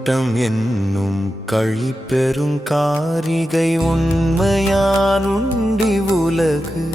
கண்ணோட்டம் என்னும் கழிப்பெரும் காரிகை உண்மையானுண்டி உலகு.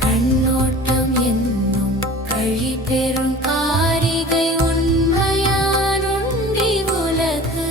கண்ணோட்டம் என்னும் கழி பெரும் காரிகை உண்மையானுண்டி உலகு.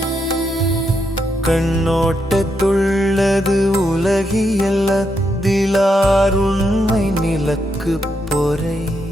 கண்ணோட்டத்துள்ளது உலகியல்ல திலாருண்மை நிலக்கு பொறை.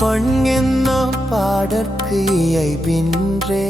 பாடற்கு இயைபின்றே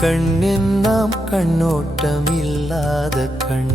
கண்ணெல்லாம் கண்ணோட்டம் இல்லாத கண்.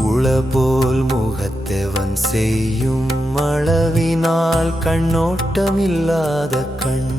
உளபோல் முகத்தவன் செய்யும் அளவினால் கண்ணோட்டம் இல்லாத கண்.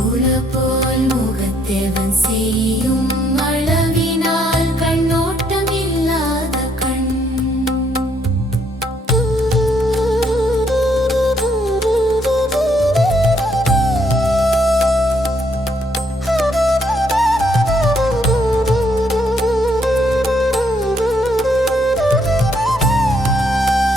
உளபோல் தேவன் செய்யும்.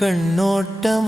கண்ணோட்டம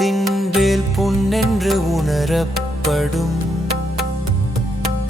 தின்றேல் புண்ணென்று உணரப்படும்.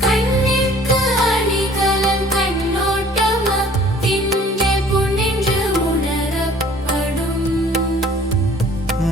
கண்ணிற்கு அணிகலன் கண்ணோட்டமா தின்றே புனின்று உணரப்படும்.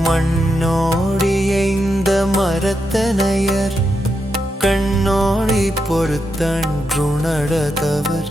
மண்ணோடிய இந்த மரத்தனையர் கண்ணோடி பொறுத்தன்றுணடதவர்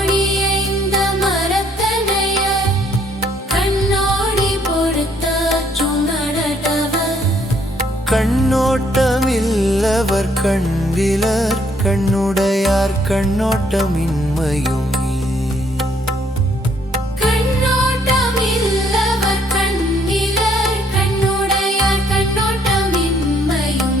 கண்ணோட்டமில்லவர் கண்விலர் கண்ணுடையார் கண்ணோட்டமின்மையும்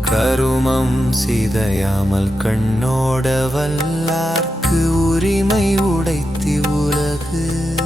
கருமம் சிதையாமல் கண்ணோட வல்லார்க்கு உரிமை உடைத்தி உலகு.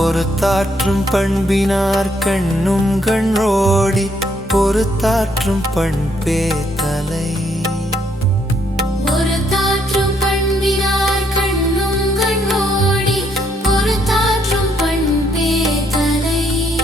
ஒரு தாற்றும் பண்பினார் கண்ணும் கண்ணோடி ஒரு தாற்றும் பண்பே தலை. ஒரு தாற்றும் பண்பினார் கண்ணும் கண்ணோடி ஒரு தாற்றும் பண்பே தலை.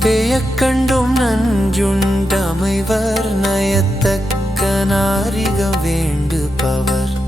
பெயக் கண்டும் நஞ்சுண்டமைவர் நயத்தக்க நாரிக வேண்டுபவர்.